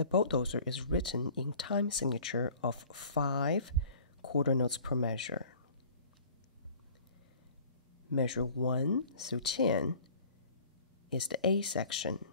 The bulldozer is written in time signature of 5 quarter notes per measure. Measure 1 through 10 is the A section.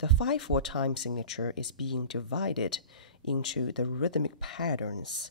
The 5-4 time signature is being divided into the rhythmic patterns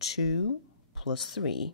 2 plus 3,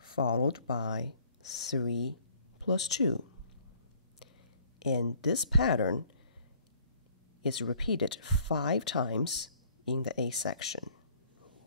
followed by 3 plus 2. And this pattern is repeated five times in the A section.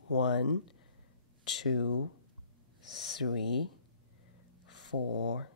One, two, three, four,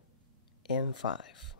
and five.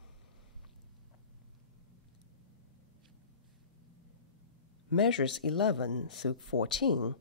Measures 11 through 14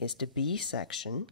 is the B section.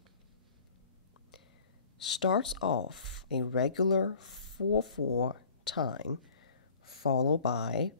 Starts off a regular 4 4 time, followed by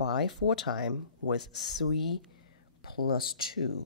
5 4 time with 3 plus 2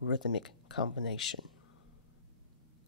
rhythmic combination.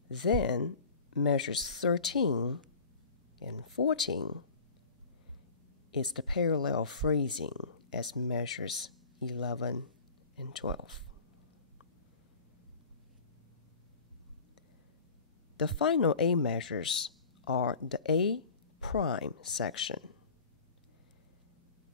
Then measures 13 and 14 is the parallel phrasing as measures 11, and 12. The final A measures are the A prime section.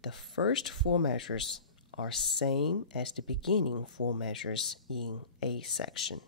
The first four measures are same as the beginning four measures in A section.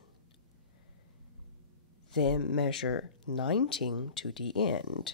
Then measure 19 to the end.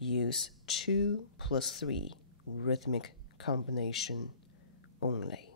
Use 2 plus 3 rhythmic combination only.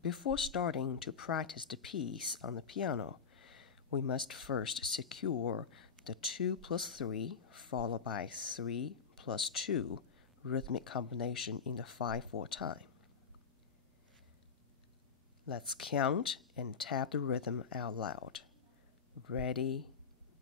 Before starting to practice the piece on the piano, we must first secure the 2 plus 3 followed by 3 plus 2 rhythmic combination in the 5-4 time. Let's count and tap the rhythm out loud. Ready,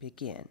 begin.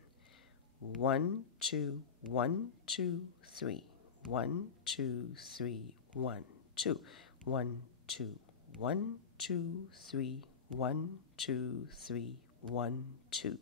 One, two, one, two, three. One, two, three, one, two. One, two, one, two, three. One, two, three, one, two.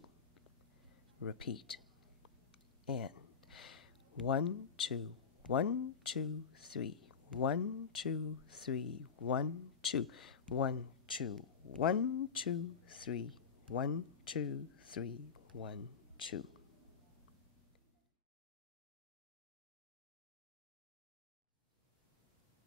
Repeat. And one, two, one, two, three. One, two, three, one, two. One, two, one, two, three. One, two, three, one, two.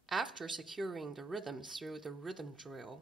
After securing the rhythm through the rhythm drill,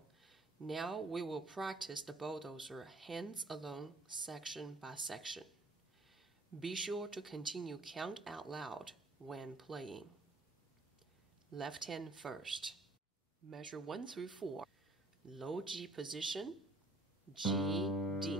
now we will practice the bulldozer hands alone section by section. Be sure to continue count out loud when playing. Left hand first. Measure 1 through 4. Low G position, G, D.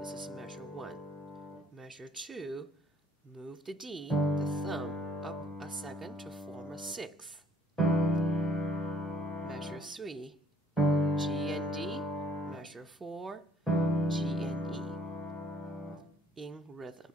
This is measure 1. Measure 2, Move the D, the thumb, up a second to form a sixth. Measure 3, G and D. Measure 4, G and E. In rhythm.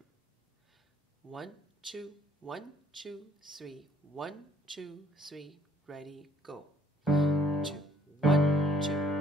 One, two, one, two, three, one, two, three, ready, go. Two, one, two,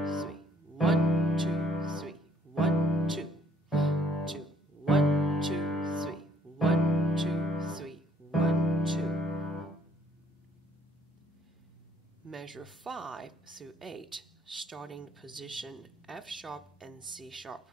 measure 5 through 8, starting position F sharp and C sharp,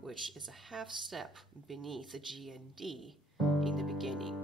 which is a half step beneath the G and D in the beginning.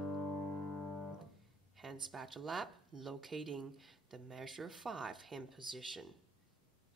Hands back to lap, locating the measure 5 hand position.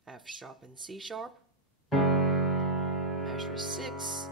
F sharp and C sharp. Measure 6,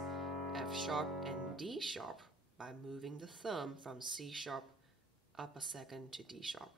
F sharp and D sharp by moving the thumb from C sharp up a second to D sharp.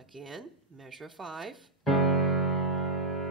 Again, measure 5,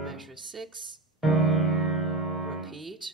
measure 6, repeat.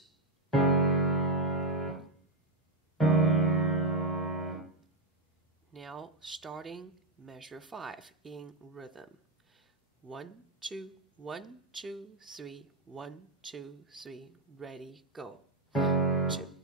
Now starting measure 5 in rhythm. One, two, one, two, three, one, two, three, ready, go. Two.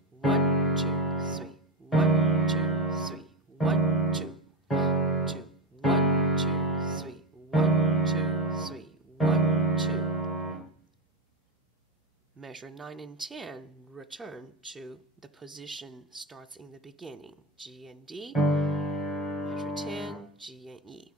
Measure 9 and 10, return to the position starts in the beginning. G and D. Measure 10, G and E.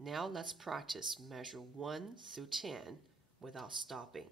Now let's practice measure 1 through 10 without stopping.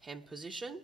Hand position.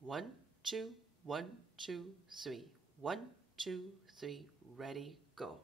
1, 2, 1, 2, 3. 1, 2, 3. Ready, go.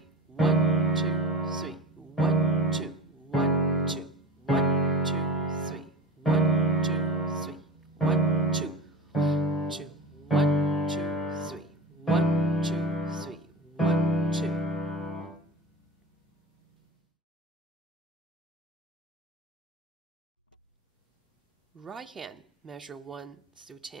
Right hand, measure 1 through 10.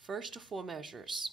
First four measures.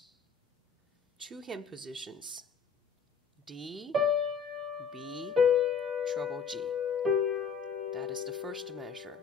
Two hand positions. D, B, treble G. That is the first measure.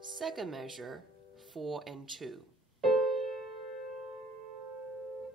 Second measure, 4 and 2.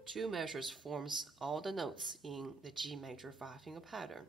Two measures forms all the notes in the G major five finger pattern.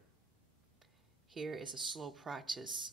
Here is a slow practice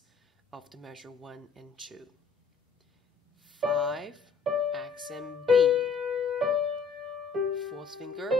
of the measure 1 and 2. 5, accent B. Fourth finger,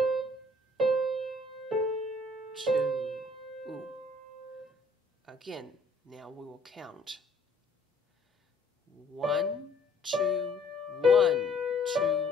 2, ooh. Again, now we will count. 1, 2, 1, 2,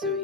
3.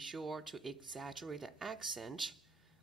Sure to exaggerate the accent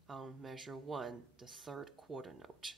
on measure 1, the third quarter note.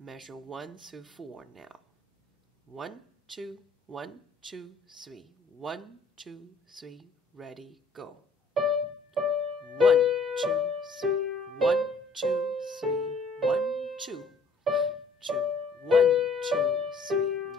Measure 1 through 4 now. 1, 2, 1, 2, 3. 1, 2, 3. Ready, go. 1, 2, 3. 1, 2, 3. 1, 2. 2. 1, 2, 3.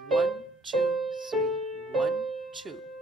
1, 2, 3. 1, 2.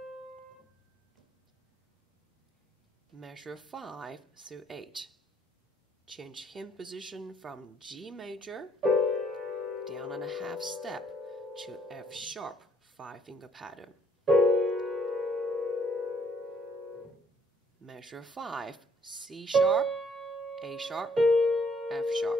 Measure 5 through 8. Change hand position from G major down and a half step to F sharp 5 finger pattern. Measure 5 C sharp, A sharp, F sharp.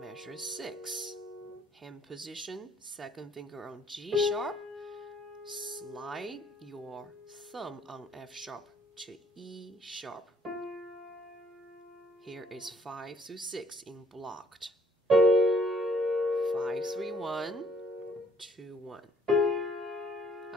Measure 6 hand position, second finger on G sharp slide your thumb on F sharp to E sharp. Here is 5 through 6 in blocked. 5, 3, 1, 2, 1.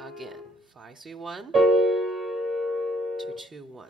Again, 5, 3, 1, 2, 2, 1.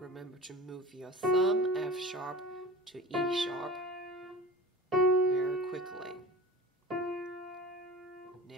Remember to move your thumb F sharp to E sharp very quickly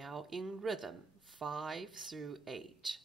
now in rhythm, five through eight.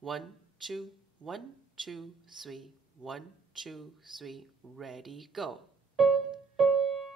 One, two, one, two, three, one, two, three, ready, go.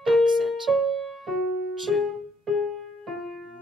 Accent. Two.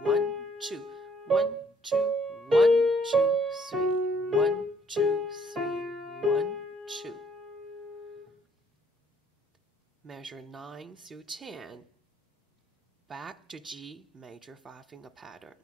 One, two, one, two, one, two, three, one, two, three, one, two. Measure nine through ten back to G major five finger pattern.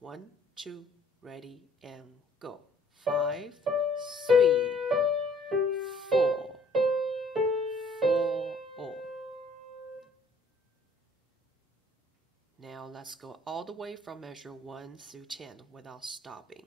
One, two, ready, and go. Five, three, four, four, all. Now let's go all the way from measure 1 through 10 without stopping.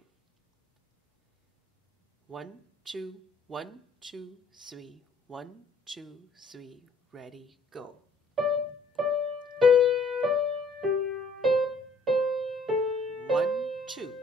One, two, one, two, three, one, two, three, ready, go. 2.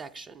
Section.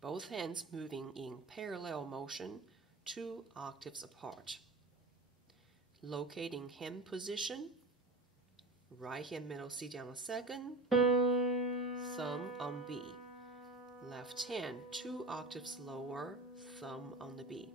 Both hands moving in parallel motion, two octaves apart. Locating hand position, right hand middle C down a second, thumb on B. Left hand two octaves lower, thumb on the B.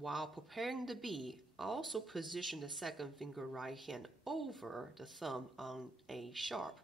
While preparing the B, also position the second finger right hand over the thumb on A sharp.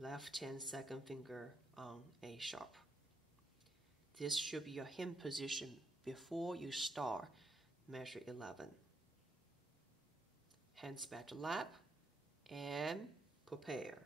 Left hand second finger on A sharp. This should be your hand position before you start measure 11. Hands back to lap and prepare.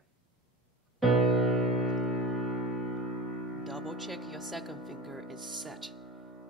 Double check your second finger is set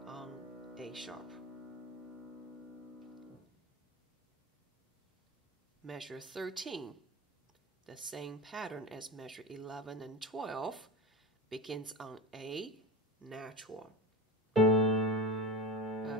on A sharp. Measure 13. The same pattern as measure 11 and 12 begins on A natural.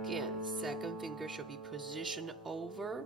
Again, second finger should be positioned over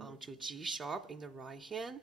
onto G sharp in the right hand.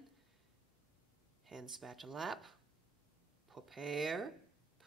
Hands back to lap. Prepare,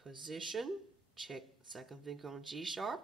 position, check second finger on G sharp.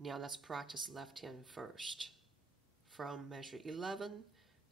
Now let's practice left hand first, from measure 11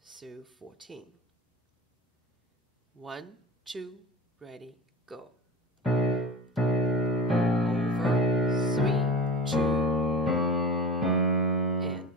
through 14. One, two, ready, go. Over, three, two, and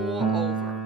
four over.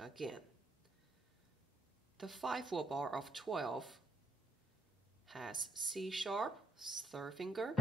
Again. The 5-4 bar of 12 has C sharp, third finger,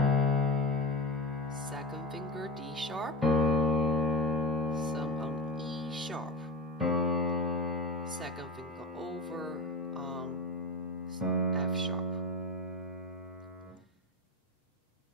second finger D sharp, thumb on E sharp, second finger over on F sharp.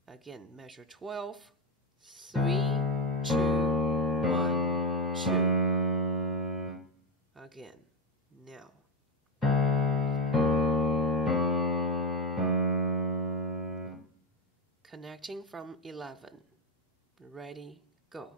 Again, measure 12, 3, 2, 1, 2. Again, now. Connecting from 11. Ready, go.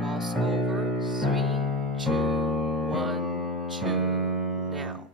Cross over, 3, 2, 1, 2, now.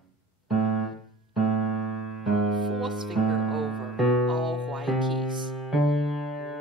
Fourth finger over, all white keys.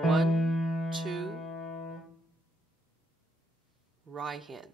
1, 2, right hand.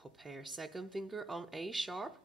Prepare second finger on A sharp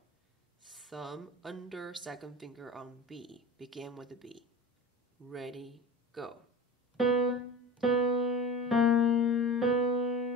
thumb under second finger on B. Begin with the B. Ready, go.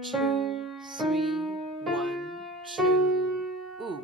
Two, three, one, two, ooh.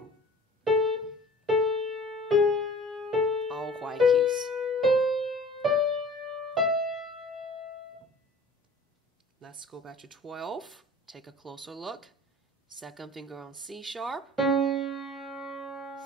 All white keys. Let's go back to 12. Take a closer look. Second finger on C sharp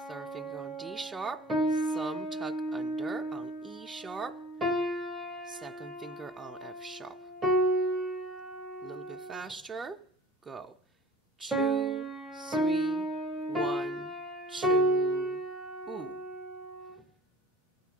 third finger on D sharp, thumb tuck under on E sharp, second finger on F sharp. A little bit faster, go. Two, three, one, two, ooh.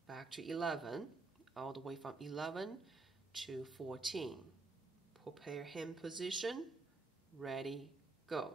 Back to 11, all the way from 11 to 14. Prepare hand position, ready, go.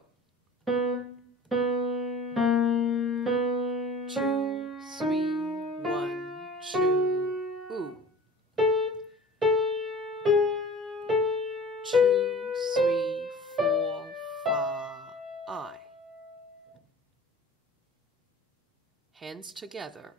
Hands together.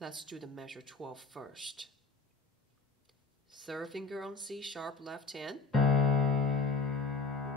Let's do the measure 12 first. Third finger on C sharp, left hand.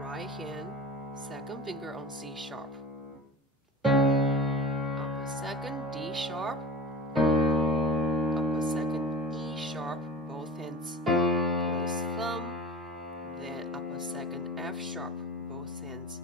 Right hand, second finger on C sharp second D sharp, upper second E sharp, both hands place thumb, then upper second F sharp, both hands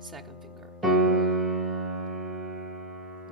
second finger.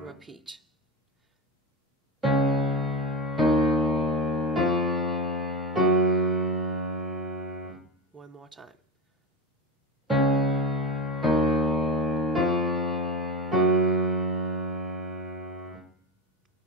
Repeat. One more time.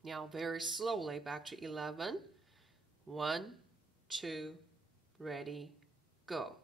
Now, very slowly, back to 11. One, two, ready, go.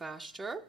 Faster.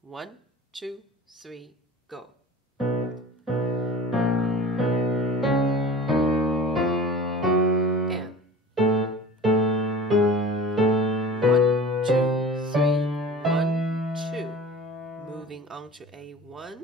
One, two, three, go. And one, two, three, one, two. Moving on to A1.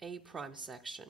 A prime section.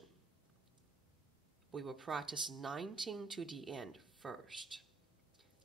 We will practice 19 to the end first.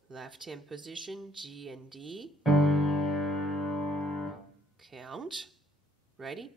Left hand position G and D. Count. Ready?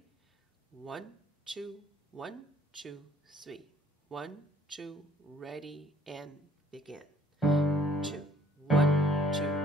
One, two, one, two, three. One, two, ready, and begin. Two, one, two,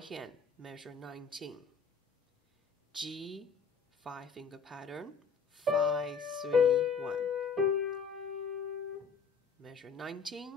Right hand measure 19. G, five finger pattern. Five, three, one. Measure 19.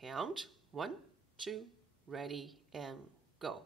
Count. One, two, ready, and go.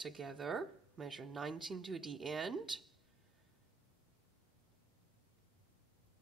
Together. Measure 19 to the end.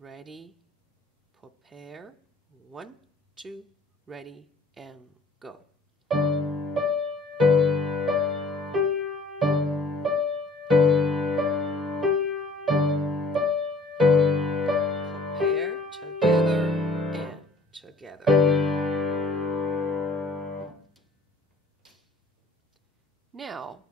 Ready, prepare. One, two, ready, and go.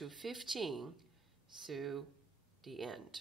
To 15 through the end.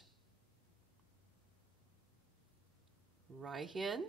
Right hand.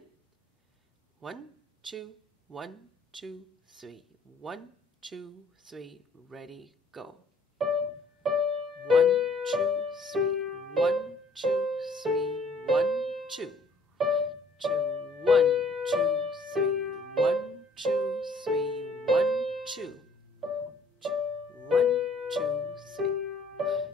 One, two, one, two, three. One, two, three. Ready, go. One, two, three. One, two, three. One, two. Two, one,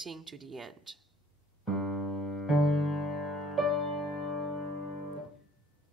15 to the end.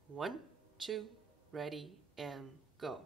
One, two, ready, and go.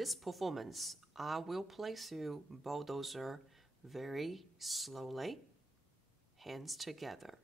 This performance, I will play through bulldozer very slowly, hands together.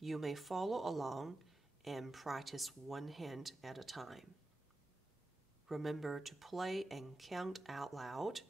You may follow along and practice one hand at a time. Remember to play and count out loud.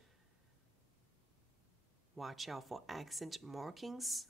Watch out for accent markings.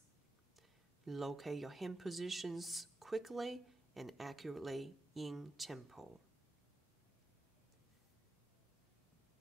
Locate your hand positions quickly and accurately in tempo.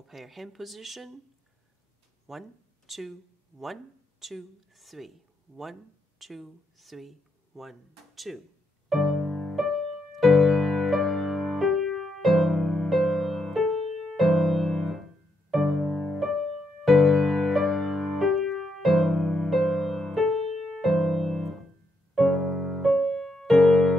Prepare hand position. One, two, one, two, three. One, two, three, one, two.